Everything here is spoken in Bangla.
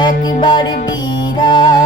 একবার বিরা